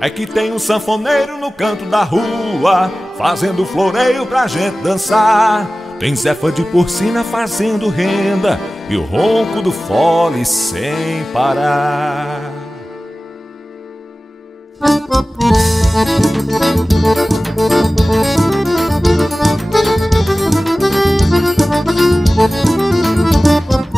É que tem um sanfoneiro no canto da rua, fazendo floreio pra gente dançar. Tem Zefa de porcina fazendo renda e o ronco do fole sem parar.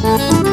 Thank